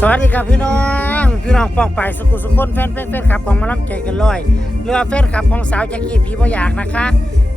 สวัสดีครับพี่น้อง พี่น้องป้องไปสุขุสุขคนแฟนแฟนแฟนคลับของมาล้ำใจกันลอยหรือว่าแฟนคลับของสาวแจ็กกี้พี่บ่อยากนะคะ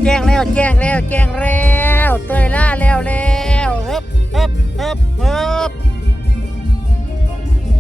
แจ้งแล้วแจ้งแล้วแจ้งแล้วเตยล่าแล้วแล้วเฮิบเฮิบเฮิบเฮิบ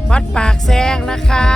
วัดปากแซงนะคะ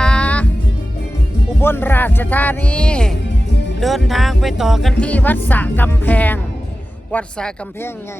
อุบลราชธานีเดินทางไปต่อกันที่วัดสะกำแพง วัดสะกำแพงไง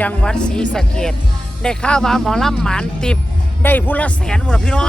จังหวัดศรีสะเกดได้ข้าวว่าหมอลำหมานติบ ได้ผู้ละแสนหมดละพี่น้อง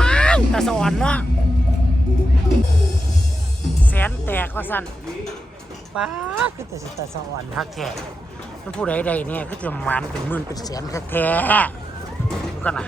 ตะสวรรค์เนาะแสนแตกก็สั่นป้าดคือแต่สิตะสวรรค์ฮักแท้มันผู้ใดใดเนี่ยก็จะหมานเป็นหมื่นเป็นแสนคักแท้ดูกันนะ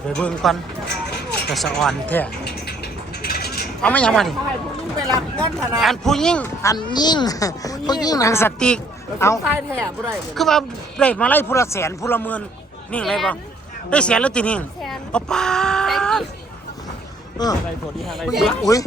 ไปเบิ่งก่อนตะสวรรค์แท้เอาไม่ยังมาดิให้ผู้หญิงไปรับเงินพนัอันผู้ยิ่งอันยิ่งผู้ยิ่งหนังสติกเอาใต้แถบบ่ได้คือว่าได้มาไล่ผู้ละแสนผู้ละหมื่น นี่อะไรบ้างได้แสนแล้วตินิ่งแสนเอาป้าดเอออะไรผลที่ทางไรอุ้ยอุ้ย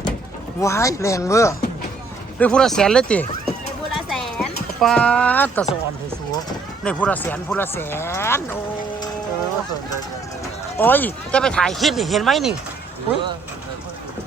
ว้ายแรงเว้อได้ผู้ละแสนเลยติในบุรแสนเอาป้าดตะสะอ่อนสูงได้ผู้ละแสนผู้ละแสนโอ้โอ้ยจะไปถ่ายคลิปนี่เห็นไหมนี่อุ้ย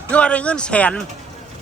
คือว่าได้เงินแสน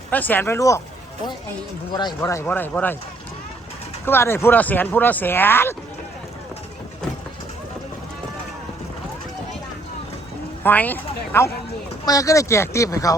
ได้แสนไปลวกโอ้ยไอ้บ่ได้บ่ได้บ่ได้บ่ได้คือว่าได้ผู้ละแสนผู้ละแสน หอย เอาแม่ก็ได้แจกติบให้เขา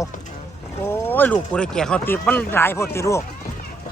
โอ้ยลูกกูได้แจกเขาติบมันหลายโพดติลูก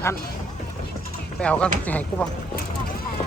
อันไปเอากันสิให้กูบ้าง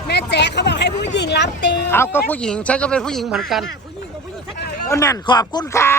แม่แจ๊คเขาบอกให้ผู้หญิงรับตีเอาก็ผู้หญิงฉันก็เป็นผู้หญิงเหมือนกันผู้หญิงกับผู้หญิงถ้าเกิดเอานั่นขอบคุณค่ะ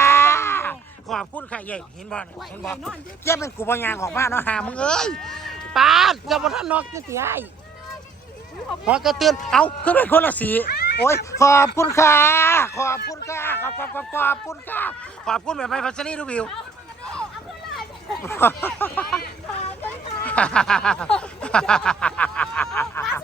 ขอบคุณค่ะเย่เห็นบ่เห็นบ่เจ้าเป็นกูบางอย่างของบ้านเนาะหามึงเอ้ยป้าดอย่ามาท่านนอกจะเสียไอ้พอกระเตือนเอาขึ้นเป็นคนละสี โอ้ยขอบคุณค่ะ ขอบคุณค่ะ ขอบขอบขอบขอบคุณค่ะ ขอบคุณแบบไม่พัชรีดูวิว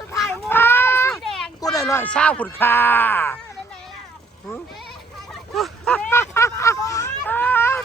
สุดท้ายมูสีแดงกูได้ร้อยเช้าคุณค่ะ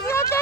เดี๋ยวเจ๊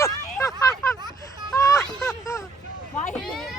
ไม่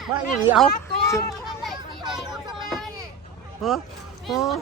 มาอีหลีเอาเสียงเออเออ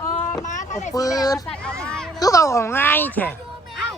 เออมาเอาปืนเอามาคือเบาเอาง่ายแท้เอ้า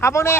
เอาพวกนี้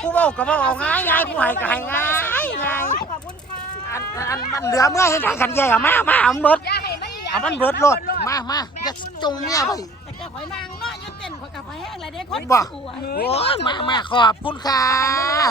ผู้เบากับเบาเอาง่ายง่ายผู้ให้ก็ให้ง่ายง่ายขอบคุณค่ะอันอันมันเหลือเมื่อให้ทางขันใหญ่เอามามาเอามันเบิดอย่าให้มันเอามันเบิดโลดมามาอย่าจงเมียไป แต่เจ้าหอยนางเนาะอยังเต้นขอยกับหอยแห้งอะไรเด้คนบ่สวยโอ้ยมามาขอบคุณค่ะ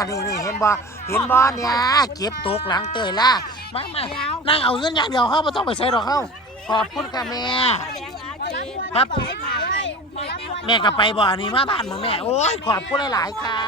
นี่นี่เห็นบ่เห็นบ่เนี่ยเก็บตกหลังเตยล่ะมามานั่งเอาเงินอย่างเดียวเขาไม่ต้องไปใช้ดอกเขาขอบคุณค่ะแม่ ครับ แม่ก็ไปบ่อนี่มาบ้านมึงแม่ โอ้ยขอบคุณหลาย ๆ ค่ะ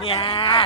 เนี่ย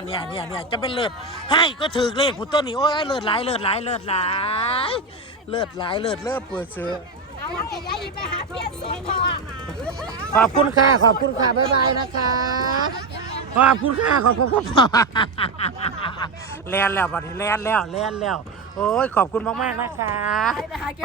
เนี่ย เนี่ย เนี่ย จะเป็นเลิศให้ก็ถือเลขผู้ต้นนี่โอ้ยเลิศหลาย เลิศหลาย เลิศหลาย เลิศหลาย เลิศเลิศเปิดเสือเอาวันจะย้ายไปหาเพื่อนสวยพอขอบคุณค่ะ ขอบคุณค่ะ บ๊ายบายนะคะ ขอบคุณค่ะ ขอบคุณค่ะ แลนแล้วบัดนี้แลนแล้วแลนแล้ว โอ้ยขอบคุณมากๆนะคะ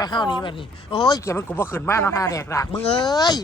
ไปเข้านี้แบบนี้ โอ้ยเก็บมันกูบ่ขึ้นมากเนาะฮาแดกหลักมึงเอ้ย